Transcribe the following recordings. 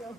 Sempre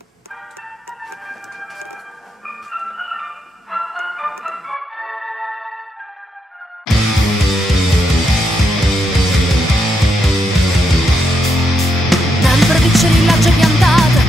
piccerillaggia piantata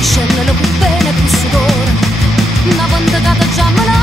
Scende più bene più sudore Una vendicata già me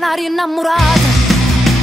Ero come canari innamorata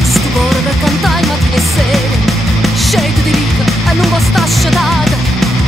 Stupore per cantare mattina e sera Scegliete di riga e non sta sciatata.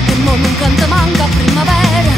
E mo non canta manca primavera.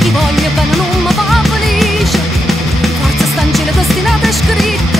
Chi voglio bene non mi fa felice. Forza sta in cielo destinata e scritta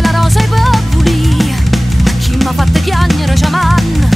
Bella rosa e papulia A chi m'ha fatta chiagnere ciamanna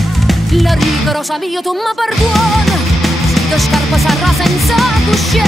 La riga rosa mia tu mi perdona Da scarpa sarà senza coscienza